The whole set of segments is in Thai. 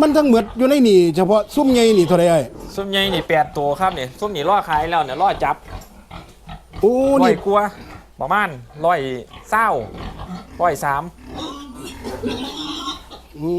มันทั้งหมดอยู่ในนี่เฉพาะซุ้มใหญ่นี่เท่าไหร่ไอ้ส้มใหญ่นี่แปดตัวครับเนี่ยส้มนี่ล่อขายแล้วเนี่ยล่อจับโอ้ร้อนี่ยกลัวาประมาณร้อยเศร้าร้อยสามอื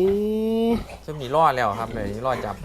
มส้มนี่ล่อแล้วครับเลยล่อจับ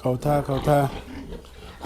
เขาท่าเขาท่า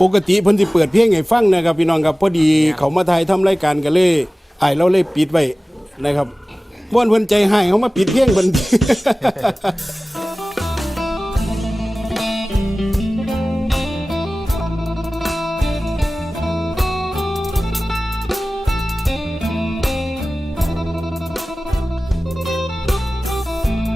ปกติเพิ่นสิเปิดเพลงให้ฟังนะครับพี่น้องครับพอดีเขามาถ่ายทำรายการกันเลยไอ้ายเราเลยปิดไว้นะครับ ม่วนเพิ่นใจให้เขามาปิดเพลงเพิ่น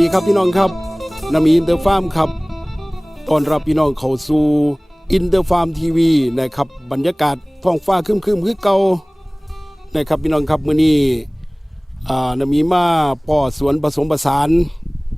ดีครับพี่น้องครับนามีอินเตอร์ฟาร์มครับตอนรับพี่น้องเข้าสู่อินเตอร์ฟาร์มทีวีนะครับบรรยากาศท้องฟ้าครึมๆคือเก่านะครับพี่น้องครับมื้อนี้อ่านามีมาป่อสวนผสมผสาน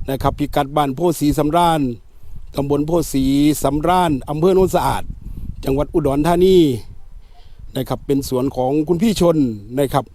นะครับพิกัดบ้านโพสีสำราญตำบลโพสีสำราญอำเภอโนนสะอาด จังหวัดอุดรธานีนะครับเป็นสวนของคุณพี่ชนนะครับ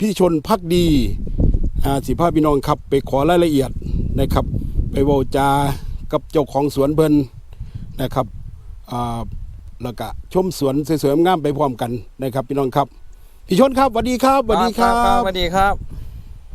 พี่ชนพักดี สิพาพี่น้องครับไปขอรายละเอียดนะครับ ไปเว้าจากับเจ้าของสวนเพิ่นนะครับอ่าแล้วก็ชมสวนสวยๆงามๆไปพร้อมกันนะครับ พี่น้องครับพี่ชนครับสวัสดีครับสวัสดีครับสวัสดีครับ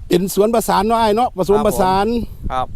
เป็นสวนประสานเนาะไอ้ายเนาะผสมครับผมประสานครับ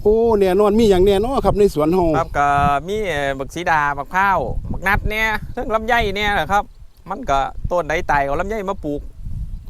โอ้เนี่ยนอนมีอย่างแน่เนาะครับในสวนเฮาครับก็มีบักสีดาบักข้าวบักนัดเนี่ยซึ่งลำไยเนี่ยแหละครับ มันก็ต้นใดไตเอาลำไยมาปลูก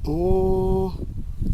โอ้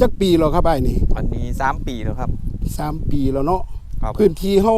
จักปีแล้วครับไอ้ายนี่อันนี้สามปีแล้วครับ สามปีแล้วเนาะครับพื้นที่เฮา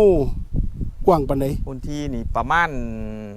กว้างปานใดพื้นที่นี่ประมาณ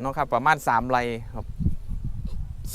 เนาะครับ ประมาณสามไร่ครับ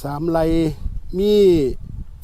สามไร่มี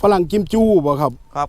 ฝรั่งกิมจูบ่ครับครับ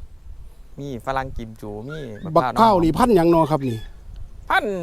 มีฝรั่งกิมจูมีบักข้าวนี่พันธุ์หยังเนาะครับนี่พันธุ์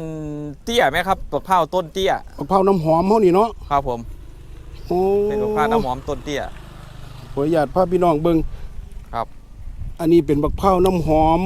เตี้ยไหมครับบักข้าวต้นเตี้ย บักพร้าวน้ำหอมเฮานี่เนาะครับผม โอ้เป็นบักข้าวน้ำหอมต้นเตี้ย ขออนุญาตพาพี่น้องเบิ่งครับ อันนี้เป็นบักพร้าวน้ำหอม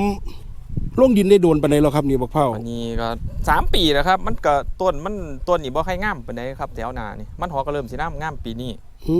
ลงดินได้โดนปานใดแล้วครับนี่บักพร้าวอันนี้ก็สามปีแล้วครับ มันก็ต้นมันต้นนี่บ่ค่อยงามปานใดครับแถวนานี่มันหอก็เริ่มสิน้ำงามปีนี้อื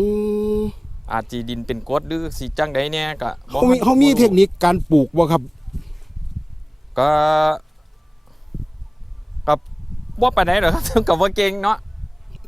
มอาจจีดินเป็นกรดหรือสีจังใดเนี่ยก็บ่เฮามีเฮามีเทคนิคการปลูกบ่ครับ ก็กับบ่ปานใดหรอกครับ กับว่าเก่งเนาะ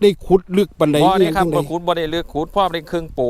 ได้ขุดลึกปานใดบ่ได้ครับจังบ่ใดขุดบ่ได้เลือกขุดพร้อมได้ครึ่งโป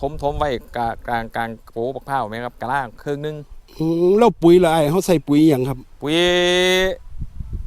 ถมถมไว้กลางกลางกลางโปบักพร้าวแม่ครับกลางครึ่งหนึงอืมแล้วปุ๋ยละไอ้ายเฮาใส่ปุ๋ยหยังครับ ปุ๋ย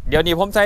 เดี๋ยวนี้ผมใส่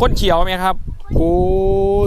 ข้นเขียวไหมครับโอ้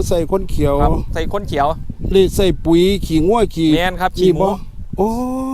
ใส่คนเขียวครับ ใส่ข้นเขียวเลยใส่ปุ๋ยขี้งัวขี้แม่นครับขี้หมูบ่โอ้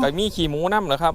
ก็มีขี้หมูน้ำเหรอครับ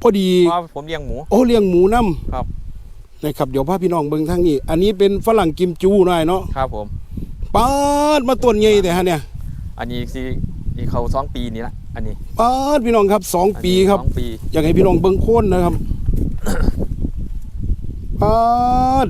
พอดี เพราะว่าผมเลี้ยงหมู โอ้เลี้ยงหมูน้ำครับ นะครับ เดี๋ยวพาพี่น้องเบิ่งทางนี้ อันนี้เป็นฝรั่งกิมจูหน่อยเนาะครับผม ปาดมาต้นใหญ่แต่ฮะเนี่ย อันนี้สิ อีกเขาสองปีนี่ละอันนี้ปาดพี่น้องครับสองอันนี้ปีครับ สองปีอยากให้พี่น้องเบิ่งโคนนะครับปาด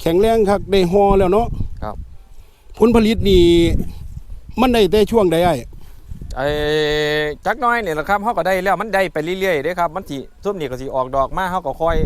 แข็งแรงครับได้ฮอแล้วเนาะครับผลผลิตนี่มันได้แต่ช่วงใดไอ้ไอ้จักหน้อยเนี่ยแหละครับเขาก็ได้แล้วมันได้ไปเรื่อยๆเด้ครับ มันสิส้มนี่ก็สิออกดอกมาเขาก็ค่อย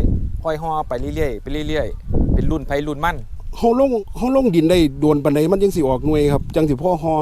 ค่อยห่อไปเรื่อยๆไปเรื่อยๆเป็นรุ่นไผรุ่นมันเฮาลงเฮาลงดินได้โดนปานใดมันจังสิออกหน่วยครับ จังสิพ่อฮอ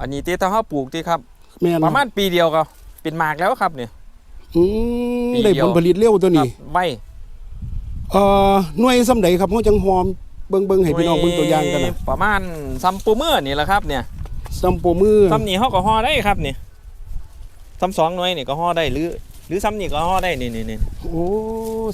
อันนี้ที่ถ้าเขาปลูกที่ครับ แม่นประมาณปีเดียวก็เป็นหมากแล้วครับเนี่ย อืมปีเดีได้ยวผลผลิตเร็วตัวครันี้บไว้เอ่อหน่วยซำใดครับเฮาจังฮอมเบิ่งเบิ่งให้พี่น้องเบิ่งตัวอย่างกันนะประมาณซัมปูเมอร์นี่แหละครับเนี่ยซัมโปมือซัมนี่เขาก็ห่อได้ครับเนี่ยซัมสองหน่วยนี่ก็ห่อได้หรือ หรือซัมนี่ก็ห่อได้นี่นี่นี่ โอ้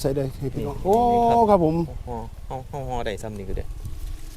ใส่ได้ให้พี่น้องนี่โอ้ครับ ครับผมห่อห่อห่อห่อได้ซัมนี่ก็ได้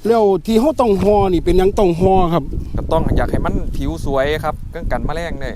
แล้วที่เฮาต้องฮอนี่เป็นหยังต้องฮอครับก็ต้องอยากให้มันผิวสวยครับกังกันแมลงได้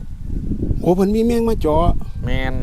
โอ้เพิ่นมีแมงมาเจาะแมน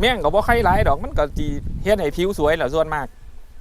แม่งก็บ่ใครหลายดอกมันก็สิเฮ็ดให้ผิวสวยแหละส่วนมาก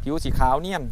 ผิวสีขาวเนียน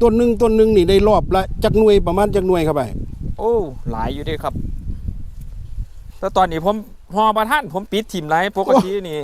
ต้นหนึงต้นหนึงนี่ได้รอบละจักหน่วยประมาณจักหน่วยครับไอ้โอ้หลายอยู่เด้ครับ แต่ตอนนี้ผมฮอประท่านผมปิดทีมไรปกตินี่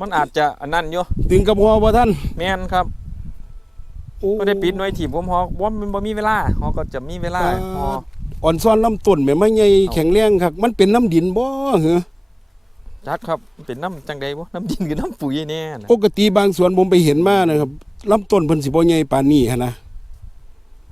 มันอาจจะอันนั้นอยู่ถึงกับฮอบ่ท่าน แม่นครับโอ้ ก็ได้ปิดหน่วยทีมผมฮอว่ามันบ่มีเวลาฮอก็จะมีเวลาฮออ่อนซ้อนลำต้นแม่มาใหญ่แข็งแรงคักมันเป็นน้ำดินบ่เหรอจักครับเป็นน้ำจังใดบ่น้ำดินกับน้ำปุ๋ยแน่นะปกติบางสวนผมไปเห็นมานะครับลำต้นเพิ่นสิบ่ใหญ่ปานนี้หันนะ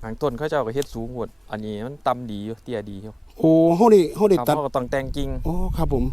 หางต้นเขาเจ้าก็เฮ็ดสูงหมดอันนี้มันต่ำดีอยู่เตี้ยดีอยู่โอ้เฮาได้เฮาได้ครับตัดเขาก็ต้องแต่งกิ่งโอ้ครับผม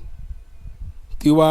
ถือว่า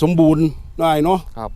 สมบูรณ์ได้เนาะครับ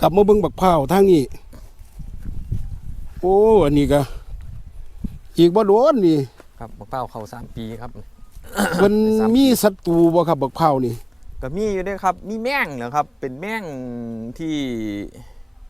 กลับมาเบิ่งบักพร้าวทางนี้ โอ้อันนี้ก็อีกบ่โดนนี่ครับบักเป้าเข้าสามปีครับเพิ่นสามปี มีศัตรูบ่ครับบักพร้าวนี่ ก็มีอยู่ด้วยครับ มีแม่งเหรอครับ เป็นแม่งที่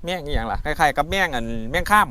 แม่งอหย่างล่ะคล้ายๆกับแม่งอันแม่งข้าม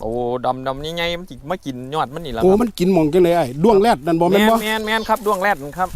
โอ้ดำดำนี่ไงมันจิมากินยอดมันนี่แหละคโอ้รับมันกินหม่องจังได๋อ้ายด้วงแรดนั่นบ่แม่แม่นนบ่แม่นแม่นครับดวงแรดนั่นครับ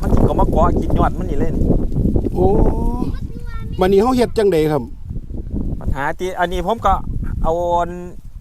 มันจิก็มาเกาะกินยอดมันนี่เลยนี่โอ้บัดนี้เฮาเฮ็ดจังไดครับ ปัญหาที่อันนี้ผมก็ เอา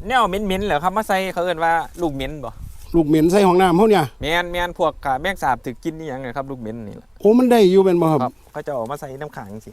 แนวเหม็นๆเหรอครับมาใส่เขาเอิ้นว่าลูกเหม็นบ่ลูกเหม็นใส่ห้องน้ำเฮาเนี่ยแม่นแม่นพวกกาแมงสาบถึกกินนี่หยังไงครับลูกเหม็นนี่แหละโอ้มันได้อยู่แม่นบ่ครับครับเขาจะเอามาใส่น้ำขังสิ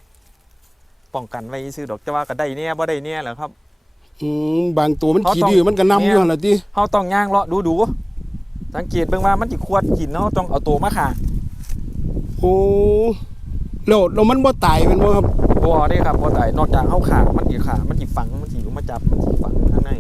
ป้องกันไว้ซื้อดอกจะว่าก็ได้เนี่ยบ่ได้เนี่ยแหละครับ อืมบางตัวมันเขาขี้ต้องดื้อมันก็นำอยู่หั่นล่ะติเฮาต้องย่างเลาะดูดูๆสังเกตเบิ่งว่ามันสิควดกินเฮาต้องเอาตัวมาขาโอ้แล้วแล้วมันบ่ตายแม่นบ่ครับ บ่ได้ครับบ่ตายนอกจากเฮาขา มันสิขา มันสิฝัง มันสิมาจับ มันสิฝังข้างใน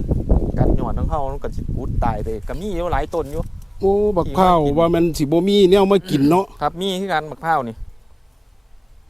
กัดหยอดของเฮามันก็สิอุดตายไปก็มีอยู่หลายต้นอยู่ โอ้บักพร้าวว่ามันสิบ่มีแนวมากินเนาะ ครับ มีคือกันมะพร้าวนี่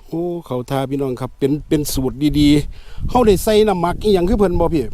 โอ้เขาทาพี่น้องครับ เป็น เป็นสูตรดีๆเฮาได้ใส่น้ำหมักอีหยังคือเพิ่นบ่พี่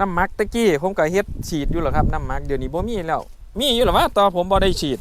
น้ำหมักตะกี้ผมก็เฮ็ดฉีดอยู่แหรอครับ น้ำหมักเดี๋ยวนี้บ่มีแล้ว มีอยู่หรอวะตอนผมบ่ได้ฉีด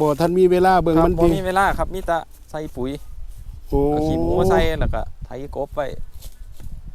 บ่ทันมีเวลาเบิ่งครับมันบ่ติมีเวลาครับ มีแต่ใส่ปุ๋ยโอ้ เอาขี้หมูมาใส่แล้วก็ไถกบไว้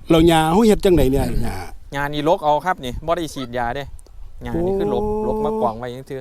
แล้วหญ้าเฮาเฮ็ดจังไดเนี่ยหญ้า งานนี้ลกเอาครับนี่บ่ได้ฉีดยาเด้งานนี้คือลกโอ้ลกมากวางไว้จังซี่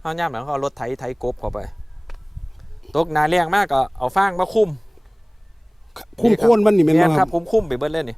เฮายามหลังเขาเอารถไถไถกบเข้าไป ตกหนาแรงมากก็เอาฟางมาคุมคุ้มโคนมันนี่แม่นแม่บ่นคครัรับบคุมๆไปเบิดเลยนี่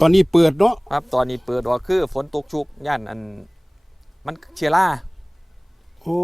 ตอนนี้เปิดเนาะครับ ตอนนี้เปิดออกคือฝนตกชุกย่านอัน มันเชื้อรา โอ้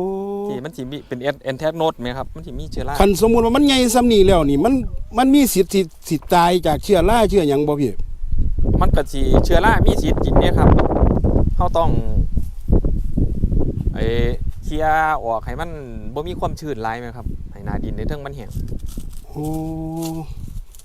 ที่มันสิมีเป็นแอนแทกโนดไหมครับมันสิมีเชื้อราคันสมมุติว่ามันใหญ่ซ้ำนี้แล้วนี่มันมันมีสิทธิ์สิสิตายจากเชื้อราเชื้อหยังบ่พี่มันก็สิเชื้อรามีสิทธิ์กินเนี่ยครับเขาต้องไอ้เคลียร์ออกให้มันบ่มีความชื้นหลายไหมครับให้หนาดินในเทิงมันแห้งโอ้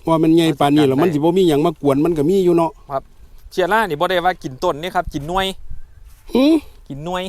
ว่ามันใหญ่ปานนี้แล้วมันสิบ่มีหยังมากวนมันก็มีอยู่เนาะเชื้อรานี่บ่ได้ว่ากินต้นนี่ครับกินหน่วยหือกินหน่วย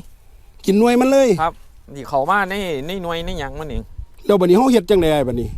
กินหน่วยมันเลยครับนี่เขามาในในหน่วยในหยังมันเองแล้วบัดนี้เฮาเฮ็ดจังได๋บัดนี้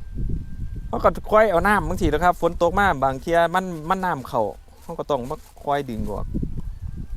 เขาก็ค่อยเอาน้ำบางทีนะครับ ฝนตกมาบางเทียมันมันน้ำเข้าเขาก็ต้องมาค่อยดึงออก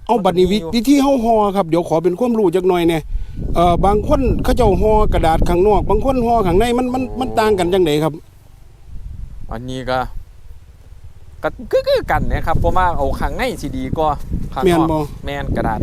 เอาบัดนี้วิมันมีอยู่วิธีเฮาห่อครับเดี๋ยวขอเป็นความรู้จักหน่อยแหน่เอ่อบางคนเขาเจ้าห่อกระดาษข้างนอก บางคนห่อข้างในมันมันมันต่างกันจังไดครับ อันนี้ก็ก็คือคือกันนะครับเพราะว่าเอาข้างในสิดีกว่าข้างแม่นนอกบ่แมนกระดาษ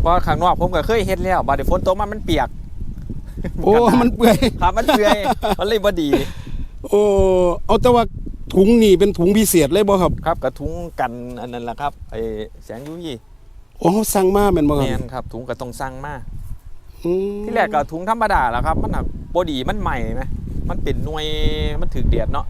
เพราะข้างนอกผมก็เคยเฮ็ดแล้วบาดเดี๋ยวฝนตกมามันเปียก โอ้ มันเปื่อย ครับมันเปื่อยมันเลยบ่ดี โอ้ เอาแต่ว่าถุงนี่เป็นถุงพิเศษเลยบ่ครับ ครับกระทุงกันอันนั้นแหละครับไอ้แสง UV โอ้เฮาสั่งมาแม่นบ่คแมรับนครับ ถุงก็ต้องสั่งมาอืมที่แรกก็ถุงธรรมดาแหละครับ มันหักบ่ดีมันใหม่ไหมมันเป็นหน่วยมันถึกแดดเนาะ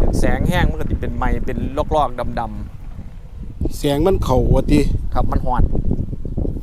ถึกแสงแห้งมันก็สิเป็นไหม้เป็นลอกๆดำแสงมันเข้าว่าติๆครับมันฮ้อน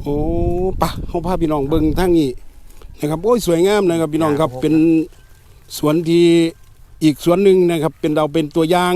โอ้ปะเฮาพาพี่น้องเบิ่งทางนี้นะครับ โอ้ยสวยงามนะครับพี่น้องครับเป็นสวนที่อีกสวนหนึ่งนะครับ เป็นเราเป็นตัวอย่าง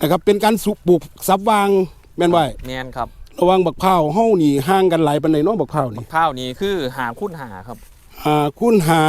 นะครับ เป็นการสุปลูกซับวางแม่นไว้แมนครับ ระหวังบักพร้าวเฮานี่ห่างกันหลายปานใดเนาะบักพร้าวนี่ข้าวนี้คือหาคูณหาครับอ่าคูณหา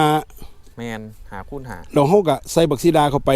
แมนหาคูณหาเราเฮาก็ใส่บักซีดาเข้าไป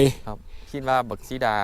คิดว่าบักซีดา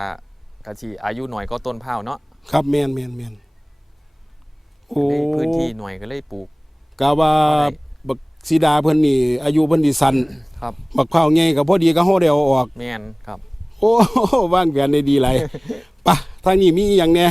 กะสิอายุหน่อยก็ต้นเผาวเนาะครับแม่นแม่นแม่น โอ้เลยพื้นที่หน่อยก็เลยปลูก กะว่าบ่ได้บักซีดาเพิ่นนี่อายุเพิ่นสิสั้นครับบักพร้าวใหญ่ก็พอดีก็เฮาได้เอาออก แมนครับ โอ้ วางแผนได้ดีหลายปะทางนี้มีอีหยังแหน่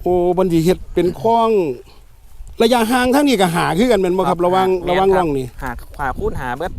โอ้บันทีเฮ็ดเป็นคลอง ระยะห่างทางนี้ก็หาคือกันแม่นบ่ครับ ระวังแม่นระวังคบร่องนี่หาหาคูณหาเบิด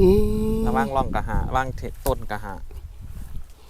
อืมระวังร่องกะหาระวังเทต้นกะหา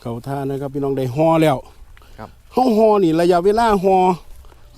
เขาท่านะครับพี่น้องได้ฮอแล้วครับ เฮาฮอนี่ระยะเวลาฮอ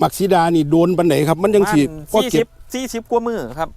มักสีดานี่โดนปานไหนครับ มันจังสิพอสี่เก็สิบบสี่สิบกว่ามือครับ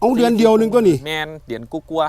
เอาเดือนเดียวหนึงตัวนี่แมนเดือนกูกลัว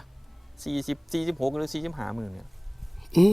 สี่สิบสี่สิบหกหรือสี่สิบห้ามือเนี่ยอื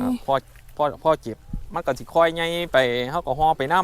ครับมพอพอพอเจ็บมันก็สิคอยไงไปเขาก็ห่อไปน้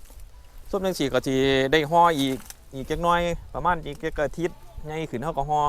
ำส้มจังสีก็สิได้ห่ออีกอีกจักหน้อยประมาณอีกจักอาทิตย์ใหญ่ขึ้นเฮาก็ห่อ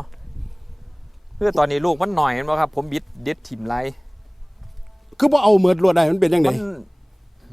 คือตอนนี้ลูกมันหน่อยแม่นบ่ครับ ผมบิดเด็ดถิ่มไรคือบ่เอาเมิดรวดได้มันเป็นจังไดมัน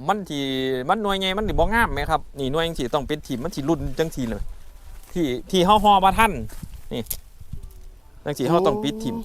มันที่มันหน่วยไงมันสิบ่งามไหมครับนี่หน่วยจังสีต้องเป็นถิ่มมันสิรุ่นจังสีเลยที่ที่เฮาห่อบ่ทันนี่จังสีเฮาต้องปิดถิ่ม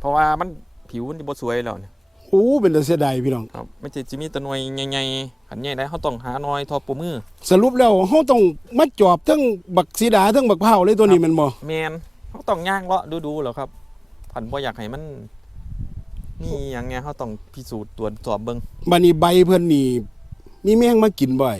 เพราะว่ามันผิวมันสิบ่สวยแล้วเนี่ยโอ้เป็นแต่เสียดายพี่น้องครับไม่ใช่จะมีแต่หน่วยใหญ่ๆขันใหญ่ได้เขาต้องหาหน่อยทอปูมือ สรุปแล้วเฮาต้องมาจอบทั้งบักสีดาทั้งบักเผาวเลยตัวนี้แมันบ่แมนเขาต้องย่างเลาะดูดูๆแล้วครับผันบ่อยากให้มัน นี่อย่างเงี้ยเขาต้องพิสูจน์ตรวจสอบเบิ่งบัดนี้ใบเพิ่นนี่มีแมงมากินบ่อย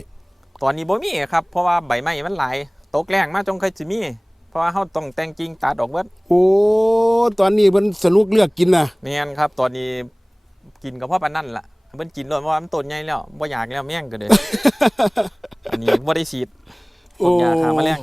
ตอนนี้บ่มีครับเพราะว่าใบไม้มันหลายตกแรงมาจงเคยสิมี เพราะว่าเขาต้องแต่งจริงตัดออกเบิดโอ้ตอนนี้เพิ่นสนุกเลือกกินน่ะแมนครับ ตอนนี้กินกับพ่อปานนั่นล่ะเพิ่นกินโดนเพราะว่ามันต้นใหญ่แล้วบ่อยากแล้วแม่งก็เลยอันนี้บ่ได้ฉีดพวกยาฆ่าแมลง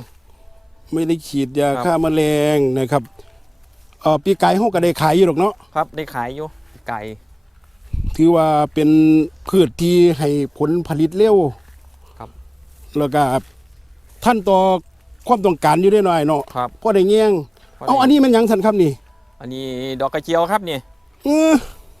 ไม่ได้ฉีดยาครับฆ่าแมลงนะครับเอ่อปีกายเฮาก็ได้ขายอยู่หรอกเนาะครับได้ขายอยู่ ไก่ถือว่าเป็นพืชที่ให้ผลผลิตเร็วครับ แล้วก็ท่านต่อความต้องการอยู่ได้หน่อยเนาะครับพอได้แง่งเอาอันนี้มันหยังสันครับนี่อันนี้ดอกกระเจียวครับนี่เออ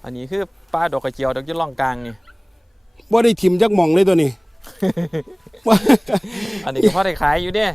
อันนี้คือปลาดอกกระเจียวดอกอยี่ล่องกลางนี่บ่ได้ทิมจักหม่องเลยตัวนี้ อันนี้ก็พอได้ขายอยู่เด้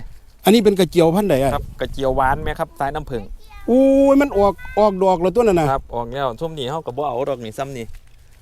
อันนี้เป็นกระเจียวพันธุ์ใดอะครับกระเจียวหวานไหมครับสายน้ำผึ้ง อู้ยมันออกออกดอกแล้วตัวนั้นน่ะครับออกแล้วส้มนี่เฮาก็บ่เอาดอกนี่ซ้ำนี่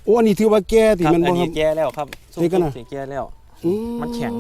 โอ้อันนี้ถือว่าแก่ที่ครับมันอับ่นครันี้บ แก่แล้วครับส้มนี่ก็น่ะ สิแก่แล้ว อืมันแข็ง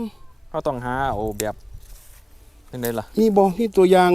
เฮาต้องหาเอาแบบจังไดล่ะมีบ่มีตัวอย่าง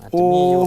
อาจโอ้จะมีอยู่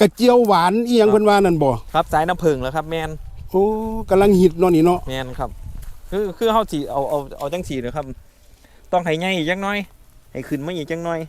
กระเจียวหวานอีหยังเพิ่นว่านั่นบ่ครับสายน้ำผึ้งแล้วครับแมนโอ้กำลังฮิตเนาะนี่เนาะแมนครับ คือคือเฮาสิเอาเอาเอาจังซี่นะครับ ต้องให้ใหญ่อีกจังน้อย ให้ขึ้นมาอีกจังน้อย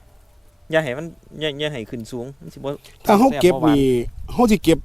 อย่าให้มันอย่าอย่าให้ขึ้นสูงมันสิบ่ถ้าเฮาเก็บแซ่บบ่หวานนี่เฮาสิเก็บ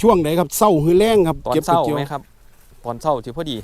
ช่วงไหนครับเช้าหรือแรงครับ ตอนเก็บเช้ากระเจียวไหมครับ ตอนเช้าที่พอดี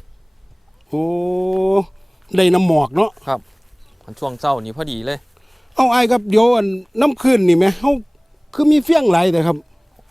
โอ้ได้น้ำหมอกเนาะอันช่วงเช้านี่พอดีเลย เอาไอ้ายครับเดี๋ยวอันน้ำขึ้นนี่ไหมเฮาคือมีเฟี้ยงหลายแต่ครับ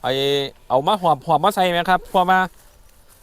ไอเอามาหอมหอมมาใส่ไหมครับเพราะว่า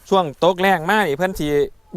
ช่วงตกแรงมากนี่เพื่อนสิ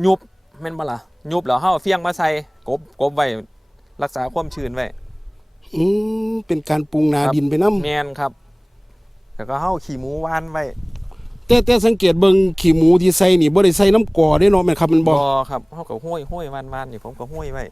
ยุบแม่นบ่ล่ะยุบแล้วเฮาเอาเฟียงมาใส่กบกบไว้รักษาความชื้นไว้ อืมเป็นการปรุงนาครับดินไปน้แมนครับแล้วก็เฮาขี้หมูหวานไว้ำแต่แต่สังเกตเบิ่งขี้หมูที่ใส่นี่บ่ได้ใส่น้ำกอได้เนาะแม่นครับมันบ่ครับเฮาก็ห้อยห้อยหวานหวานนี่ผมก็ห้อยไว้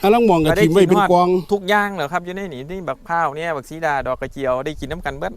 ถ้าลังมองก็ก็ได้ทิ่มไว้กินเป็นฮอดกองทุกอย่างเหรอครับอยู่ในนี่นี่บักพร้าวเนี่ยบักสีดาดอกกระเจียวได้กินน้ำกันเบิด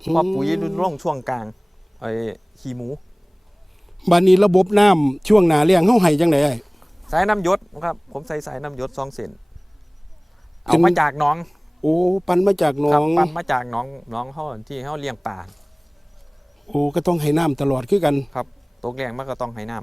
เพอปุ๋ยรุ่นร่องช่วงกลางไอ้ขี้หมูบัดนี้ระบบน้ำช่วงหน้าแล้งเฮาให้จังได๋อ้ายสายน้ำหยศครับ ผมใส่สายน้ำหยศสองเส้น เป็เอานมาจากหน้องโอ้ปันมาจากหนอครับงปั่นมาจากหน้องหน้องเขาที่เขาเลี้ยงปลาโอ้ก็ต้องให้น้ำตลอดคือกันตกแรงมันก็ต้องให้น้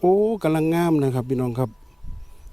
โอ้กำลังงามนะครับพี่น้องครับ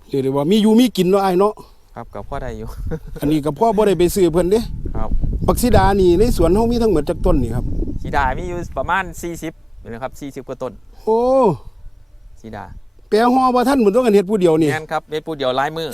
เรียกได้ว่ามีอยู่มีกินเนาะอ้ายเนาะำครับกับพ่อได้อยู่ อันนี้ก็พ่อบ่ได้ไปซื้อเพิ่นเด้ครับบักสีดานี่ในสวนเฮามีทั้งหมดจักต้นนี่ครับสีดามีอยู่ประมาณ 40นะครับ40กว่าต้น โอ้สีดาแปลฮอบ่ทันเหมือนต้องกันเฮ็ดผู้เดียวนี่แม่นครับเป็นปูเดียวหลายมือ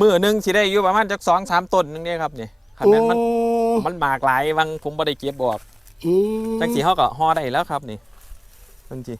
มือหนึงสิได้อยู่ประมาณจักสองสามต้นนึงเนี่ยครับนี่คันนั้นมันโอ้มันหมากหลายวังผมบ่ได้เก็บบอกอืมจังสีเฮาก็ห่อได้แล้วครับนี่จังสี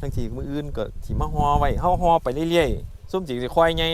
จังสีมืออื่นก็สิมาห่อไว้เฮาห่อไปเรื่อยๆซุ่มสิสิค่อยใหญ่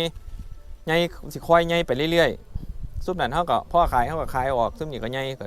ใหญ่สิค่อยใหญ่ไปเรื่อยๆซุ่มนั้นเฮาก็พ่อขายเฮาก็ขายออกซุ่มนี้ก็ใหญ่ก็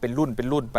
เป็นรุ่นเป็นรุ่นไป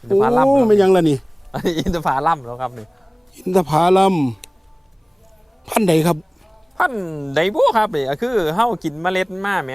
อินทโอ้ผลัมไม่ยังล่ะนี่อันนี้อินทผลัมแล้วครับนี่อินทผลัมพันธุ์ใดครับ พันธุ์ไดบูครับนี่ก็คือเฮากินเมล็ดมาแหม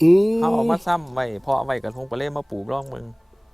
อืมเฮาเอามาซ้ำไว้เพาะไว้กับทงปลาเล่มาปลูกร่องเมือง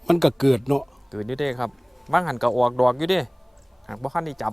มันก็เกิดเนาะเกิดอยู่เด้ครับบางหันก็ออกดอกอยู่เด้หากบ่คันได้จับ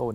ต้น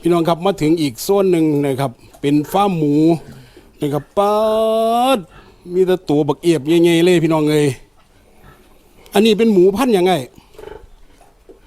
พี่น้องครับมาถึงอีกโซนหนึ่งนะครับ เป็นฟาร์มหมูนะครับปาดมีแต่ตัวบักเอียบใหญ่ๆเลยพี่น้องเอ้ยอันนี้เป็นหมูพันธุ์ยังไง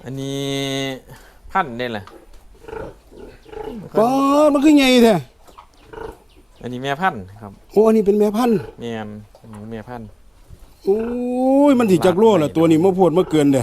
อันนี้พันธุ์นี่แหละ ปาดมันคือใหญ่แท้อันนี้แม่พันธุ์ครับโอ้อันนี้เป็นแม่พันธุ์แม่นอันนี้แม่พันธุ์โอ้ยมันสิจักโลละตัวนี้มาโพดมาเกินเด้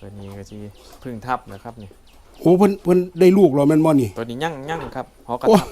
ตัวนี้ก็สิพึ่งทับนะครับนี่โอ้เพิ่นเพิ่นได้ลูกแล้วแม่นบ่นี่ตัวนี้ยั่งยั่งครับหอกระโอ้ทับ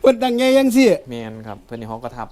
เพิ่นตั้งใหญ่ยังสิแม่นครับเพิ่นนี่หอกระทับ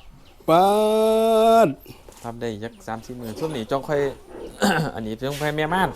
ปาดทับได้ยักสามสี่มือช่วงนี้จ้องค่อย อันนี้จ้องค่อยแม่ม่าน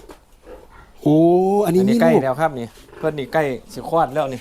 โโอ้อันนี้อันมีนี้ใกล้ลูกแล้วครับนี่ เพื่อนนี่ใกล้สิคลอดแล้วนี่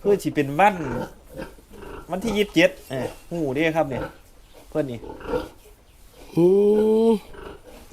เพื่อสิเป็นวันวันที่ยี่สิบเจ็ดเออหูเด้ครับเนี่ย เพื่อนนี่อืม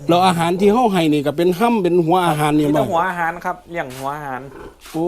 แล้วอาหารที่เฮาให้นี่ก็เป็นห้ำเป็นหัวอาหารนี่มีบ่แต่หัวอาหารครับเลี้ยงหัวอาหารโอ้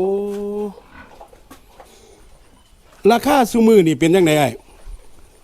ราคาซุมือนี่เป็นจังไดไอ้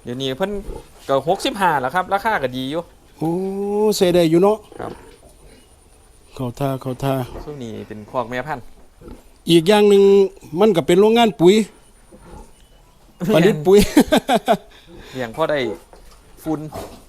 เดี๋ยวนี้เพิ่นก็หกสิบห้าแล้วครับราคาก็ดีอยู่ โอ้ใส่ได้อยู่เนาะครับ เข้าท่าเข้าท่าช่วงนี้เป็นพวกแม่พันธุ์อีกอย่างหนึ่งมันก็เป็นโรงงานปุ๋ยผลิตปุ๋ย เลี้ยงพอได้ฝุ่น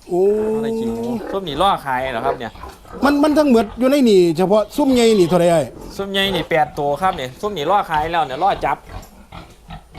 โอ้พอได้ขี้หมูช่วงนี้ล่อขายเหรอครับเนี่ยมันมันทั้งหมดอยู่ในนี่เฉพาะซุ้มใหญ่นี่เท่าไหร่ไอ้ส้มใหญ่นี่แปดตัวครับเนี่ยส้มนี่ล่อขายแล้วเนี่ยล่อจับ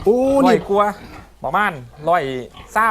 โอ้ร้อนี่ยกลัวาประมาณร้อยเศร้า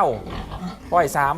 ร้อยสาม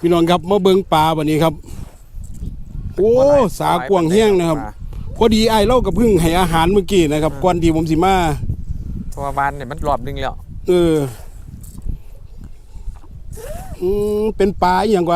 พี่น้องครับมาเบิ่งปลาบัดนี้ครับ โอ้สากวางเฮี้ยงนะครับ พอดีไอ้ายเล่ากับพึ่งให้อาหารเมื่อกี้นะครับก่อนที่ผมสิมาเพราะว่าบานเนี่ยมันรอบหนึงแล้วเอออืมเป็นปลาอหย่างไร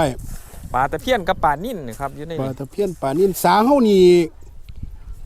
ปลาตะเพียนกับปลานิ่นนี่ครับอยู่ในปลานี่ตะเพียนปลานิ่นสาเฮานี่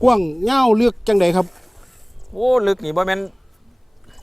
กว้างเงาวเลือกจังใดครับโอ้ลึกนี่บ่แม่น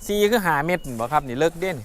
ซีคือหาเม็ดบ่ครับนี่เลิกเด่น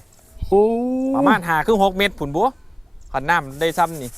โอ้ประมาณหาคือหกเม็ดผุนบัวขันน้ำได้ซ้ำนี่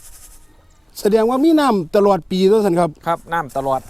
แสดงว่ามีน้ำตลอดปีตัวสันครับ ครับน้ำตลอด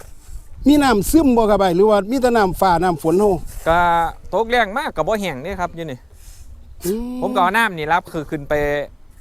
มีน้ำซึมบ่ครับไอ้หรือว่ามีแต่น้ำฟ้าน้ำฝนเฮาก็ตกแรงมากกับบ่แห้งนี่ครับอยู่นี่อืผมก็เอาน้ำนี่รับคือขึ้นไป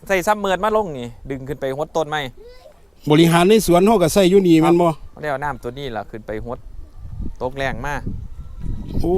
ใส่ซ้ำเมือดมาลงนี่ ดึงขึ้นไปหดต้นไม้บริหารในสวนเฮาก็ใส่อยู่นี่แม่นบ่แล้วเอาน้ำตัวนี้ล่ะขึ้นไปหดตกแรงมากโอ้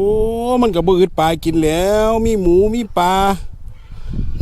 มันก็บ่อึดปลากินแล้ว มีหมูมีปลา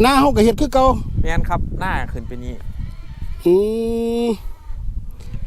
หน้าเฮาก็เฮ็ดคือเก่าแม่นครับหน้าขึ้นไปนี่ อืม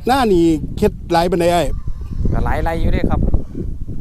หน้านี่เฮ็ดหลายปานใดไอ้ก็หลายไรอยู่เด้ครับ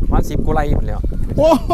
ประมาณสิบกุไรหมดแล้วโอ้โห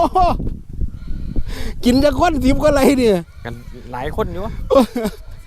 กินจะคนสิบก็ไรเนี่ยกันหลายคนอยู่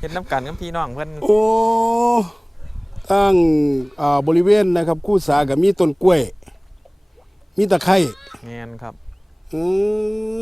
เห็นน้ำกันกับพี่น้องเพื่อนโอ้ตั้งอ่าบริเวณนะครับคู่สากับมีต้นกล้วย มีตะไคร้แม่นครับอือ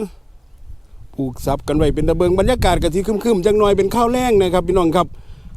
ปลูกสับกันไว้เป็นตะเบิงบรรยากาศกะทิครึมๆจังหน่อยเป็นข้าวแรงนะครับ พี่น้องครับ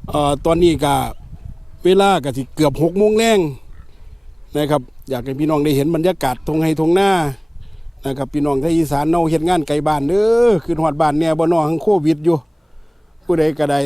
เอ่อตอนนี้ก็เวลากะทิเกือบหกโมงแรงนะครับ อยากให้พี่น้องได้เห็นบรรยากาศทงไฮทงหน้านะครับพี่น้องที่อีสานเนาเฮ็ดงานไกลบ้านเด้อขึ้นฮอดบ้านเนี่ยบ่นอหังโควิดอยู่ ผู้ใดก็ได้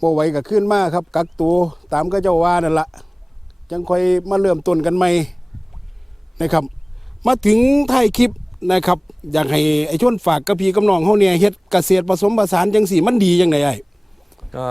บ่ไหวก็ขึ้นมาครับ กักตัวตามก็เจ้าว่านั่นละจังค่อยมาเริ่มต้นกันใหม่นะครับ มาถึงท้ายคลิปนะครับ อยากให้ไอ้ชนฝากกับพี่กับน้องเฮาเนี่ยเฮ็ดเกษตรผสมผสานจังสี่มันดีจังไดไอ้ ก็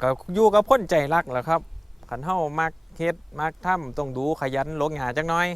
ก็อยู่กับพ้นใจรักแหละครับขันเฮามักเฮ็ดมักทำต้องดูขยันลงหาจักหน้อย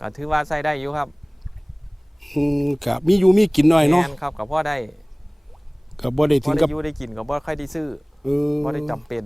ก็ถือว่าใส่ได้อยู่ครับอืมก็มีอยู่มีกินหน่อยเนาะแม่นครับกับพ่อได้ก็บ่ได้พ่ถึองได้กับอยู่ได้กินกับพ่อค่อยได้ซื้อเออพ่อได้จำเป็น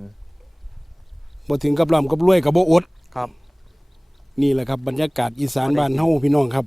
บ่ถึงกับร่ำกับรวยก็บ่อด ครับ นี่แหละครับบรรยากาศอีสานบ้านเฮาพี่น้องครับ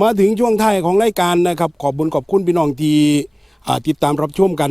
มาถึงช่วงท้ายของรายการนะครับ ขอบบุญขอบคุณพี่น้องที่อ่า ติดตามรับชมกัน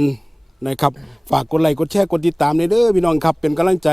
นะครับ ฝากกดไลค์กดแชร์กดติดตามในเด้อพี่น้องครับ เป็นกำลังใจ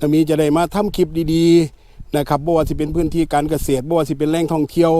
นะมีจะได้มาทำคลิปดีๆนะครับบ่ว่าสิเป็นพื้นที่การเกษตรบ่ว่าสิเป็นแหล่งท่องเที่ยว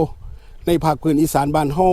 ในภาคพื้นอีสานบ้านเฮา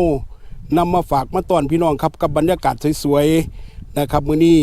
นำมาฝากมาต้อนพี่น้องครับกับบรรยากาศสวยๆนะครับมื้อนี้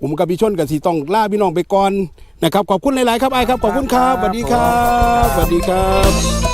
ผมกับพี่ชนกับสีต้องลาพี่น้องไปก่อนนะครับขอบคุณหลายๆครับไอ้ครับขอบคุณครับสวัสดีครับสวัสดีครับ